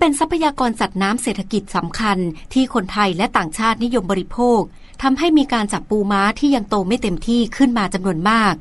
เป็นทรัพยากรสัตว์น้ำเศรษฐกิจสำคัญที่คนไทยและต่างชาตินิยมบริโภคทำให้มีการจับปูม้าที่ยังโตไม่เต็มที่ขึ้นมาจำนวนมาก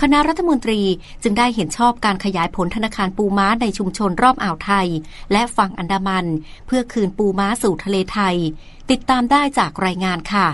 คณะรัฐมนตรีจึงได้เห็นชอบการขยายผลธนาคารปูม้าในชุมชนรอบอ่าวไทย และฝั่งอันดามัน เพื่อคืนปูม้าสู่ทะเลไทย ติดตามได้จากรายงานค่ะ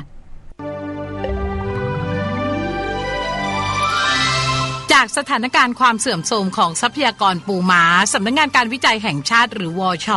จากสถานการณ์ความเสื่อมโทรมของทรัพยากรปูม้าสำนักงงานการวิจัยแห่งชาติหรือวอช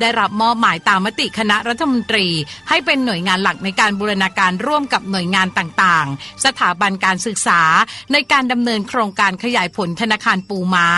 ได้รับมอบหมายตามมติคณะรัฐมนตรี ให้เป็นหน่วยงานหลักในการบูรณาการร่วมกับหน่วยงานต่างๆ สถาบันการศึกษา ในการดำเนินโครงการขยายผลธนาคารปูม้า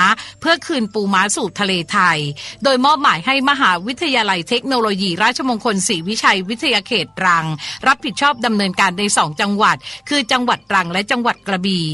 เพื่อคืนปูม้าสู่ทะเลไทย โดยมอบหมายให้มหาวิทยาลัยเทคโนโลยี ราชมงคลศรีวิชัยวิทยาเขตตรัง รับผิดชอบดำเนินการในสองจังหวัด คือจังหวัดตรังและจังหวัดกระบี่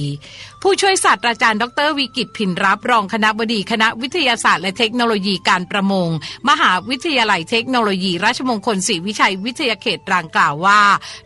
ผู้ช่วยศาสตราจารย์ ดรวิกิตพินรับรองคณะบดีคณะวิทยาศาสตร์และเทคโนโลยีการประมง มหาวิทยาลัยเทคโนโลยี ราชมงคลศรีวิชัยวิทยาเขตตรังกล่าวว่า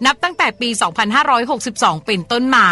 นับตั้งแต่ปี 2562 เป็นต้นมา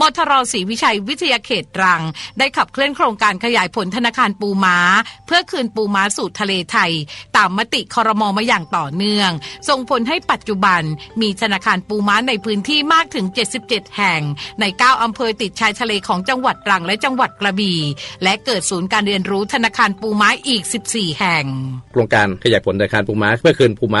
มทรศรีวิชัยวิทยาเขตตรัง ได้ขับเคลื่อนโครงการขยายผลธนาคารปูม้า เพื่อคืนปูม้าสู่ทะเลไทย ตามมติคอรมอมาอย่างต่อเนื่อง ส่งผลให้ปัจจุบันมีธนาคารปูม้าในพื้นที่มากถึง 77 แห่ง ใน 9 อำเภอติดชายทะเลของจังหวัดรังและจังหวัดกระบี่ และเกิดศูนย์การเรียนรู้ธนาคารปูม้าอีก 14 แห่ง โครงการขยายผลธนาคารปูม้าเพื่อคืนปูม้า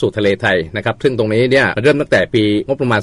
สู่ทะเลไทยนะครับซึ่งตรงนี้เนี่ยเริ่มตั้งแต่ปีงบประมาณ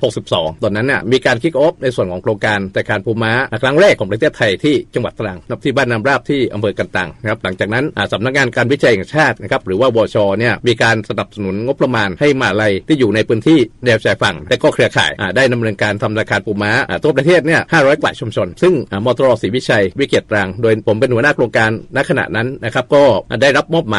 2562 ตอนนั้นเนี่ยมีการคิกออฟในส่วนของโครงการธนาคารปูม้าครั้งแรกของประเทศไทยที่จังหวัดตรังนับที่บ้านน้ำราบที่อำเภอกันตังนะครับหลังจากนั้นสำนักงานการวิจัยแห่งชาตินะครับหรือว่าบชเนี่ยมีการสนับสนุนงบประมาณให้มาลัยที่อยู่ในพื้นที่แนวชายฝั่งและก็เครือข่ายได้ดำเนินการทำธนาคารปูม้าทั่วประเทศเนี่ย500 กว่าชุมชน ซึ่งมอตรศรีวิชัย วิเกตรัง โดยผมเป็นหัวหน้าโครงการณขณะนั้นนะครับก็ได้รับมอบหม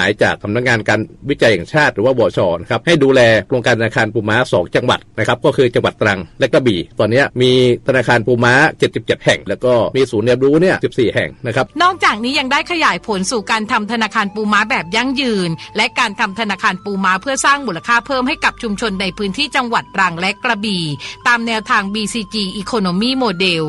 ายจากสำนักงานการวิจัยแห่งชาติหรือว่าบชครับให้ดูแลโครงการธนาคารปูม้า 2 จังหวัดนะครับก็คือจังหวัดตรังและกระบี่ ตอนนี้มีธนาคารปูม้า 77 แห่ง แล้วก็มีศูนย์เรียนรู้เนี่ย 14 แห่งนะครับนอกจากนี้ยังได้ขยายผลสู่การทำธนาคารปูม้าแบบยั่งยืน และการทำธนาคารปูม้าเพื่อสร้างมูลค่าเพิ่มให้กับชุมชนในพื้นที่จังหวัดตรังและกระบี่ ตามแนวทาง BCG Economy Model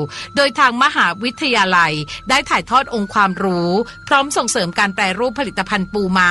โดยทางมหาวิทยาลัย ได้ถ่ายทอดองค์ความรู้ พร้อมส่งเสริมการแปรรูปผลิตภัณฑ์ปูม้า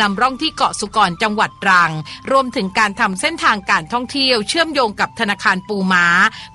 นำร่องที่เกาะสุกรจังหวัดตรัง รวมถึงการทำเส้นทางการท่องเที่ยวเชื่อมโยงกับธนาคารปูม้า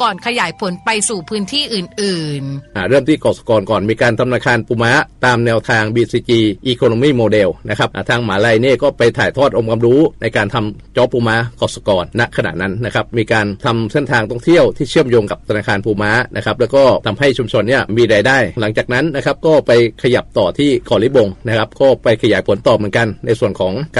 ก่อนขยายผลไปสู่พื้นที่อื่นๆเริ่มที่เกาะสุกรก่อนมีการทำธนาคารปูม้า ตามแนวทาง BCG Economy Model นะครับทางหมาลัยเนี่ก็ไปถ่ายทอดองค์ความรู้ในการทำจอปูม้าเกาะสุกรณขณะนั้นนะครับมีการทำเส้นทางท่องเที่ยวที่เชื่อมโยงกับธนาคารปูม้านะครับแล้วก็ทำให้ชุมชนเนี่ยมีรายได้ หลังจากนั้นนะครับก็ไปขยับต่อที่เกาะลิบงนะครับก็ไปขยายผลต่อเหมือนกัน ในส่วนของก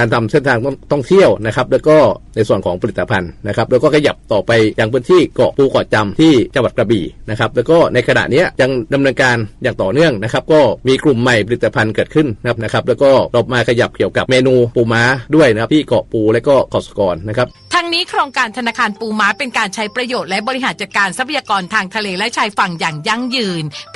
ารทำเส้นทางท่องเที่ยวนะครับแล้วก็ในส่วนของผลิตภัณฑ์นะครับแล้วก็ขยับต่อไปยังพื้นที่เกาะปูเกาะจำที่จังหวัดกระบี่นะครับแล้วก็ในขณะนี้ยังดำเนินการอย่างต่อเนื่องนะครับก็มีกลุ่มใหม่ผลิตภัณฑ์เกิดขึ้นนะครับแล้วก็เรามาขยับเกี่ยวกับเมนูปูม้าด้วยนะครับที่เกาะปูและก็เกาะสกรนะครับ ทั้งนี้โครงการธนาคารปูม้าเป็นการใช้ประโยชน์และบริหารจัดการทรัพยากรทางทะเลและชายฝั่งอย่างยั่งยืน เ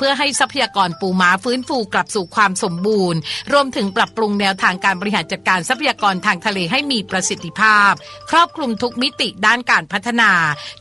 พื่อให้ทรัพยากรปูม้าฟื้นฟูกลับสู่ความสมบูรณ์ รวมถึงปรับปรุงแนวทางการบริหารจัดการทรัพยากรทางทะเลให้มีประสิทธิภาพ ครอบคลุมทุกมิติด้านการพัฒนา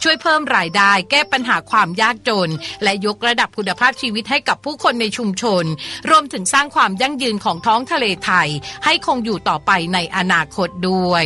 ช่วยเพิ่มรายได้ แก้ปัญหาความยากจน และยกระดับคุณภาพชีวิตให้กับผู้คนในชุมชน รวมถึงสร้างความยั่งยืนของท้องทะเลไทย ให้คงอยู่ต่อไปในอนาคตด้วย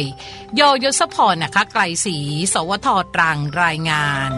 โยยศพรนะคะไกลศรีสวทตรังรายงาน